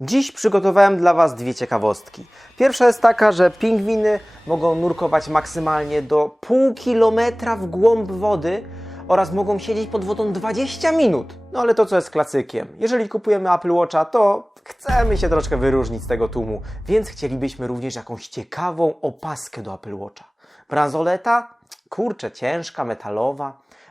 Dziś przygotowałem dla Was dwie ciekawostki. Pierwsza jest taka, że pingwiny mogą nurkować maksymalnie do pół kilometra w głąb wody oraz mogą siedzieć pod wodą 20 minut. No ale to co jest klasykiem. Jeżeli kupujemy Apple Watcha, to chcemy się troszkę wyróżnić z tego tłumu, więc chcielibyśmy również jakąś ciekawą opaskę do Apple Watcha. Bransoleta? Kurczę, ciężka, metalowa.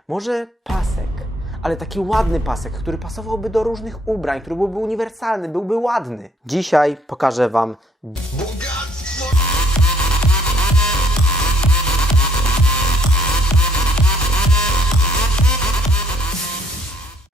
Może pasek, ale taki ładny pasek, który pasowałby do różnych ubrań, który byłby uniwersalny, byłby ładny. Dzisiaj pokażę Wam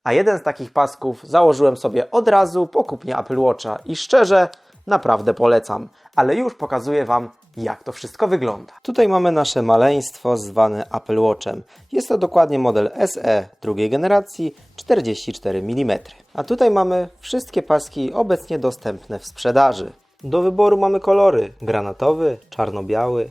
A jeden z takich pasków założyłem sobie od razu po kupnie Apple Watcha i szczerze, naprawdę polecam. Ale już pokazuję Wam, jak to wszystko wygląda. Tutaj mamy nasze maleństwo zwane Apple Watchem. Jest to dokładnie model SE drugiej generacji 44 mm. A tutaj mamy wszystkie paski obecnie dostępne w sprzedaży. Do wyboru mamy kolory granatowy, czarno-biały,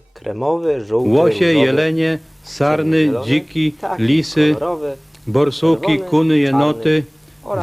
kremowy, żółty, Łosie, różowy, jelenie, sarny, zielony, dziki, taki lisy, kolorowy, borsuki, czerwony, kuny, jenoty,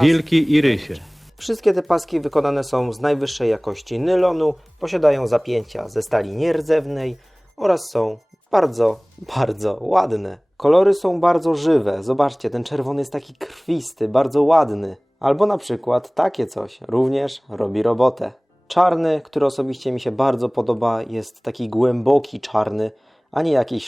wilki i rysie. Wszystkie te paski wykonane są z najwyższej jakości nylonu, posiadają zapięcia ze stali nierdzewnej oraz są bardzo, bardzo ładne. Kolory są bardzo żywe. Zobaczcie, ten czerwony jest taki krwisty, bardzo ładny. Albo na przykład takie coś również robi robotę. Czarny, który osobiście mi się bardzo podoba, jest taki głęboki czarny, a nie jakiś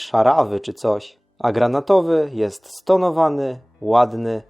szarawy czy coś. A granatowy jest stonowany, ładny,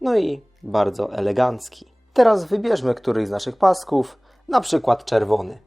no i bardzo elegancki. Teraz wybierzmy któryś z naszych pasków, na przykład czerwony.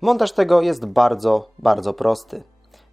Montaż tego jest bardzo, bardzo prosty.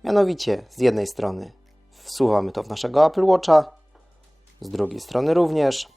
Mianowicie z jednej strony wsuwamy to w naszego Apple Watcha, z drugiej strony również.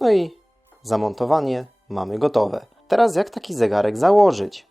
No i zamontowanie mamy gotowe. Teraz jak taki zegarek założyć?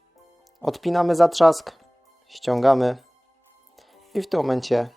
Odpinamy zatrzask, ściągamy i w tym momencie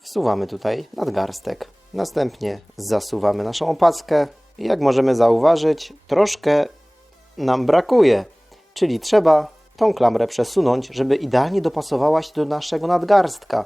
wsuwamy tutaj nadgarstek. Następnie zasuwamy naszą opaskę jak możemy zauważyć, troszkę nam brakuje, czyli trzeba tą klamrę przesunąć, żeby idealnie dopasowała się do naszego nadgarstka.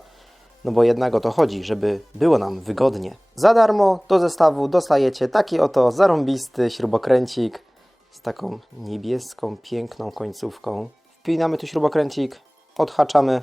No bo jednak o to chodzi, żeby było nam wygodnie. Za darmo do zestawu dostajecie taki oto zarąbisty śrubokręcik z taką niebieską, piękną końcówką. Wpinamy tu śrubokręcik, odhaczamy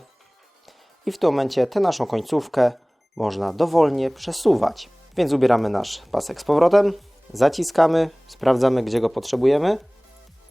i w tym momencie tę naszą końcówkę można dowolnie przesuwać. Więc ubieramy nasz pasek z powrotem, zaciskamy, sprawdzamy gdzie go potrzebujemy.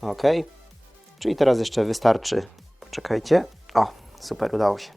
Ok. Czyli teraz jeszcze wystarczy, poczekajcie. O, super, udało się.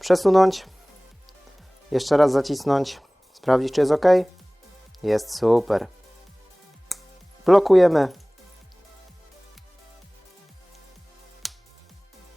Przesunąć, jeszcze raz zacisnąć, sprawdzić czy jest ok. Jest super. Blokujemy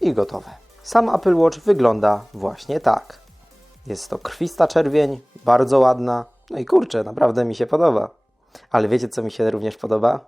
i gotowe. Sam Apple Watch wygląda właśnie tak. Jest to krwista czerwień, bardzo ładna. No i kurczę, naprawdę mi się podoba. Ale wiecie, co mi się również podoba?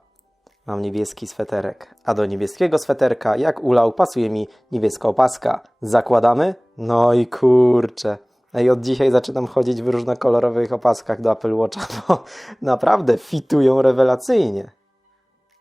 Mam niebieski sweterek. A do niebieskiego sweterka, jak ulał, pasuje mi niebieska opaska. Zakładamy? No i kurczę. I od dzisiaj zaczynam chodzić w różnokolorowych opaskach do Apple Watcha, bo naprawdę fitują rewelacyjnie.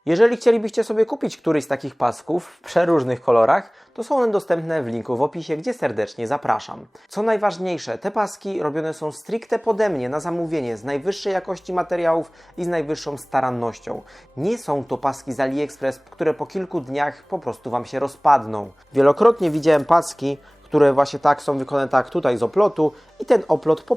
Jeżeli chcielibyście sobie kupić któryś z takich pasków w przeróżnych kolorach, to są one dostępne w linku w opisie, gdzie serdecznie zapraszam. Co najważniejsze, te paski robione są stricte pode mnie na zamówienie z najwyższej jakości materiałów i z najwyższą starannością. Nie są to paski z AliExpress, które po kilku dniach po prostu Wam się rozpadną. Wielokrotnie widziałem paski, które właśnie tak są wykonane tak tutaj z oplotu i ten oplot po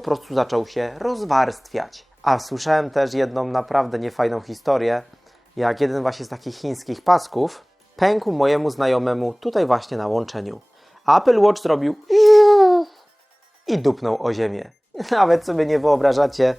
prostu zaczął się rozwarstwiać. A słyszałem też jedną naprawdę niefajną historię, jak jeden właśnie z takich chińskich pasków pękł mojemu znajomemu tutaj właśnie na łączeniu. Apple Watch zrobił i dupnął o ziemię. Nawet sobie nie wyobrażacie,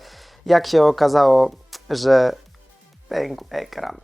jak się okazało, że pękł ekran.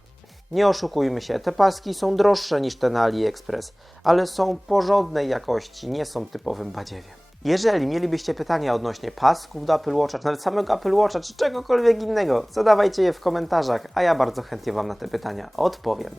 Nie oszukujmy się, te paski są droższe niż te na AliExpress, ale są porządnej jakości, nie są typowym badziewiem. Jeżeli mielibyście pytania odnośnie pasków do Apple Watcha, czy nawet samego Apple Watcha, czy czegokolwiek innego, zadawajcie je w komentarzach, a ja bardzo chętnie Wam na te pytania odpowiem.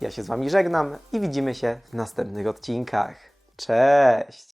Ja się z Wami żegnam i widzimy się w następnych odcinkach. Cześć!